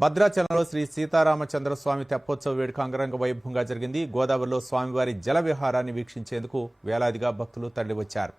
భద్రాచలంలో శ్రీ సీతారామచంద్ర స్వామి తెప్పోత్సవ వేడుక అంగరంగ వైభవంగా జరిగింది. గోదావరిలో స్వామివారి జల విహారాన్ని వీక్షించేందుకు వేలాదిగా భక్తులు తరలివచ్చారు.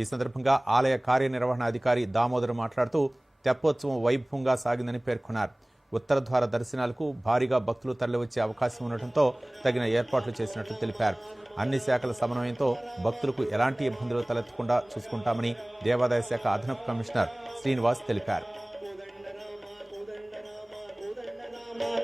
ఈ సందర్భంగా ఆలయ కార్యనిర్వహణాధికారి దామోదర్ మాట్లాడుతూ తెప్పోత్సవం వైభవంగా సాగిందని పేర్కొన్నారు. ఉత్తర ద్వార దర్శనాలకు భారీగా భక్తులు తరలివచ్చే అవకాశం ఉండటంతో తగిన ఏర్పాట్లు చేసినట్లు తెలిపారు. అన్ని శాఖల సమన్వయంతో భక్తులకు ఎలాంటి ఇబ్బందులు తలెత్తకుండా చూసుకుంటామని దేవాదాయ శాఖ అదనపు కమిషనర్ శ్రీనివాస్ తెలిపారు.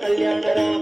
कल्याण करा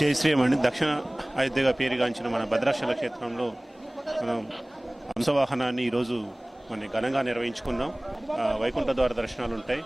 జై శ్రీరామండి దక్షిణ అయోధ్యగా పేరుగాంచిన మన భద్రాచల క్షేత్రంలో మనం హంసవాహనాన్ని ఈరోజు మనం ఘనంగా నిర్వహించుకున్నాం. వైకుంఠ ద్వార దర్శనాలు ఉంటాయి.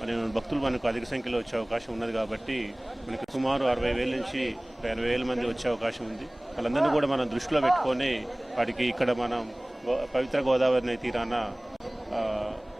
మరి భక్తులు మనకు అధిక సంఖ్యలో వచ్చే అవకాశం ఉన్నది కాబట్టి మనకి సుమారు అరవై వేల నుంచి ఎనభై వేల మంది వచ్చే అవకాశం ఉంది. వాళ్ళందరినీ కూడా మనం దృష్టిలో పెట్టుకొని వాటికి ఇక్కడ మనం గో- పవిత్ర గోదావరి తీరాన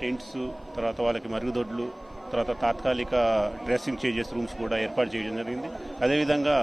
టెంట్స్ తర్వాత వాళ్ళకి మరుగుదొడ్లు తర్వాత తాత్కాలిక డ్రెస్సింగ్ చేంజెస్ రూమ్స్ కూడా ఏర్పాటు చేయడం జరిగింది. అదేవిధంగా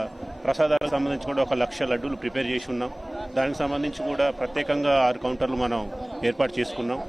ప్రసాదాలకు సంబంధించి కూడా ఒక లక్ష లడ్డూలు ప్రిపేర్ చేసి ఉన్నాం. దానికి సంబంధించి కూడా ప్రత్యేకంగా ఆరు కౌంటర్లు మనం ఏర్పాటు చేసుకున్నాం.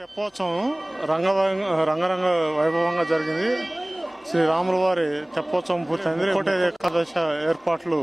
తెప్పోత్సవం రంగ రంగరంగ వైభవంగా జరిగింది. శ్రీరాముల వారి తెప్పోత్సవం పూర్తయింది. ఒకటే ఏకాదశ ఏర్పాట్లు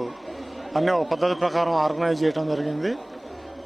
అన్ని ఒక పద్ధతి ప్రకారం ఆర్గనైజ్ చేయడం జరిగింది.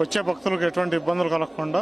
వచ్చే భక్తులకు ఎటువంటి ఇబ్బందులు కలగకుండా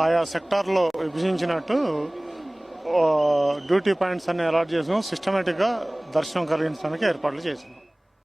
ఆయా సెక్టార్లో విభజించినట్టు డ్యూటీ పాయింట్స్ అన్ని అలాట్ చేసాం సిస్టమేటిక్గా దర్శనం కలిగించడానికి ఏర్పాట్లు చేసాం